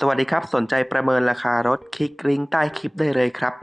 สวัสดีครับ สนใจประเมินราคารถคลิกลิงก์ใต้คลิปได้เลยครับ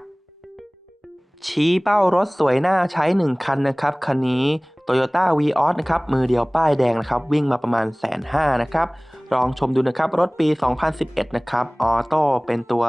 ชี้เป้ารถสวยหน้าใช้ 1 คันนะครับ คันนี้ Toyota v ีออนะครับ มือเดียวป้ายแดงนะครับ วิ่งมาประมาณแสนห้านะครับ ลองชมดูนะครับ รถปี 2011 นะครับออโต้เป็นตัว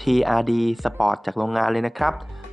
TRD Sport จากโรงงานเลยนะครับ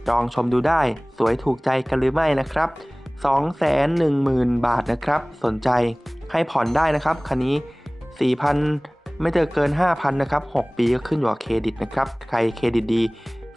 ลองชมดูได้สวยถูกใจกันหรือไม่นะครับ 210,000 บาทนะครับ สนใจให้ผ่อนได้นะครับ คันนี้ 4,000 ไม่เจอเกิน 5,000นะครับ6ปีก็ขึ้นอยู่กับเครดิตนะครับ ใครเครดิตดี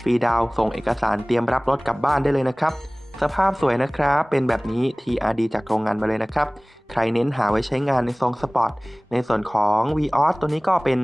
ฟรีดาวส่งเอกสารเตรียมรับรถกลับบ้านได้เลยนะครับ สภาพสวยนะครับ เป็นแบบนี้ TRD จากโรงงานมาเลยนะครับ ใครเน้นหาไว้ใช้งานในทรงสปอร์ต ในส่วนของ v ีออตัวนี้ก็เป็น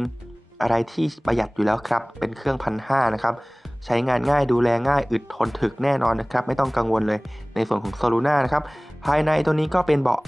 อะไรที่ประหยัดอยู่แล้วครับ เป็นเครื่องพันห้านะครับ ใช้งานง่ายดูแลง่าย อึดทนถึกแน่นอนนะครับ ไม่ต้องกังวลเลย ในส่วนของโซลูน่านะครับ ภายในตัวนี้ก็เป็นเบาะ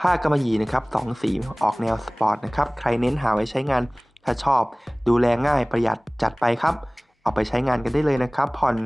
ผ้ากำมะหยี่นะครับสองสีออกแนวสปอร์ตนะครับ ใครเน้นหาไว้ใช้งาน ถ้าชอบ ดูแลง่ายประหยัดจัดไปครับ เอาไปใช้งานกันได้เลยนะครับ ผ่อน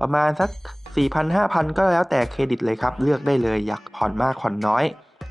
ประมาณสัก 4,000 5,000 ก็แล้วแต่เครดิตเลยครับ เลือกได้เลยอยากผ่อนมากผ่อนน้อย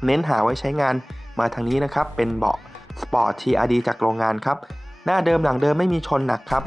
เน้นหาไว้ใช้งานมาทางนี้นะครับ เป็นเบาะสปอร์ต TRD จากโรงงานครับ หน้าเดิมหลังเดิมไม่มีชนหนักครับ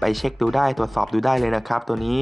ไปเช็คดูได้ตรวจสอบดูได้เลยนะครับ ตัวนี้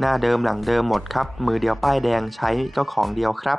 หน้าเดิมหลังเดิมหมดครับ มือเดียวป้ายแดงใช้เจ้าของเดียวครับ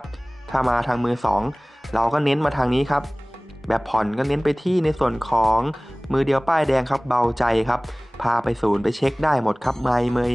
ถ้ามาทางมือ 2 เราก็เน้นมาทางนี้ครับ แบบผ่อนก็เน้นไปที่ในส่วนของมือเดียวป้ายแดงครับเบาใจครับ พาไปศูนย์ไปเช็คได้หมดครับไม่เมย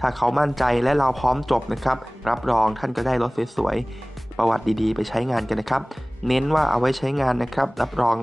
ถ้าเขามั่นใจและเราพร้อมจบนะครับ รับรองท่านก็ได้รถสวยๆ ประวัติดีๆ ไปใช้งานกันนะครับ เน้นว่าเอาไว้ใช้งานนะครับ รับรอง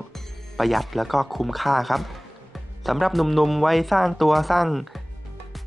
ประหยัดแล้วก็คุ้มค่าครับสำหรับหนุ่มๆ ไว้สร้างตัวสร้าง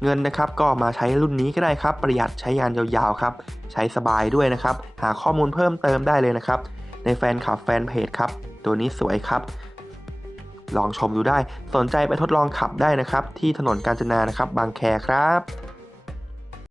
เงินนะครับก็มาใช้รุ่นนี้ก็ได้ครับ ประหยัดใช้งานยาวๆครับ ใช้สบายด้วยนะครับ หาข้อมูลเพิ่มเติมได้เลยนะครับ ในแฟนคลับแฟนเพจครับ ตัวนี้สวยครับ ลองชมดูได้ สนใจไปทดลองขับได้นะครับ ที่ถนนกาญจนานะครับ บางแคครับ